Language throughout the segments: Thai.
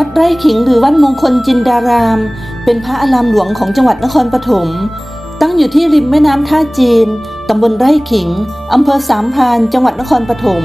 วัดไร่ขิงหรือวัดมงคลจินดาราม เป็นพระอารามหลวงของจังหวัดนครปฐม ตั้งอยู่ที่ริมแม่น้ำท่าจีน ตำบลไร่ขิง อำเภอสามพราน จังหวัดนครปฐม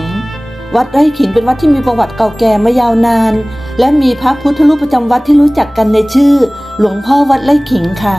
วัดไร่ขิงเป็นวัดที่มีประวัติเก่าแก่มายาวนาน และมีพระพุทธรูปประจำวัดที่รู้จักกันในชื่อ หลวงพ่อวัดไร่ขิงค่ะ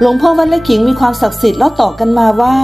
หลวงพ่อวัดไร่ขิงมีความศักดิ์สิทธิ์เล่าต่อกันมาว่า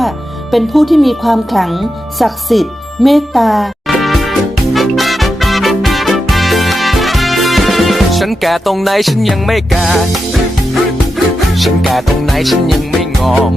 เป็นผู้ที่มีความขลัง ศักดิ์สิทธิ์ เมตตา แก่ตรงไหนฉันยังไม่แก่ ฉันแก่ตรงไหนฉันยังไม่งอม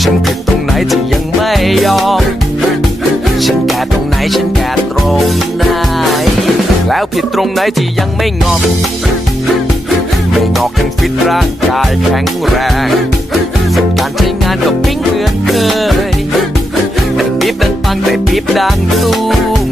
ฉันผิดตรงไหนที่ยังไม่ยอม ฉันแก่ตรงไหนฉันแก่ตรงไหน แล้วผิดตรงไหนที่ยังไม่งอม ไม่งอกยังฟิตร่างกายแข็งแรงฝึกการใช้งานกับปิ้งเหมือนเคยแต่ปี๊บดังปังแต่ปี๊บดังตุ้ม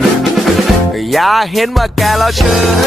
อย่าเห็นว่าแกเราเฉ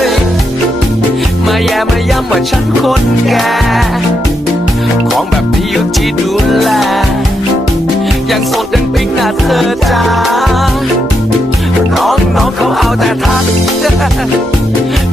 ย มาแย่มาย้ำว่าฉันคนแก่ของแบบนี้อยู่ที่ดูแล ยังสดยังปิ๊งนะเธอจ้าน้องน้องเขาเอาแต่ทัก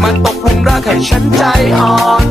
มันตกหลุมรักให้ฉันใจอ่อน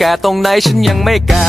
แก่ตรงไหนฉันยังไม่แก่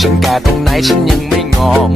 ฉันแก่ตรงไหนฉันยังไม่งอม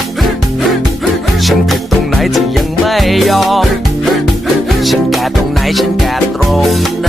ฉันผิดตรงไหนที่ยังไม่ยอม ฉันแก่ตรงไหนฉันแก่ตรงไหน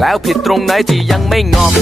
แล้วผิดตรงไหนที่ยังไม่งอม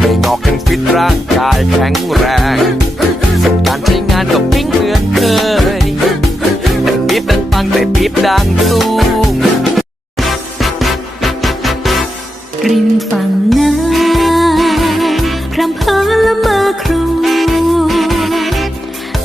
ไม่งอกยังฟิตร่างกายแข็งแรงฝึกการใช้งานก็ปิ้งเหมือนเคยแต่ปี๊บดังปังแต่ปี๊บดัง ฝั่งน้พรำพาละมาครู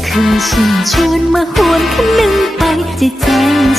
เคยชิงชวนมาหวนคันหนึ่งไปจิตใจ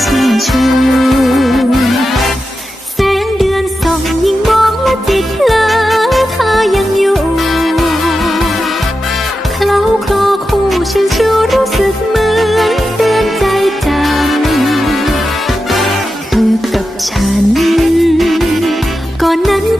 ชิงชวน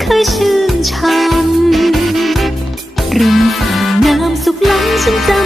เคยชื่นชมริมฝั่งน้ำสุขล้ำฉันจำ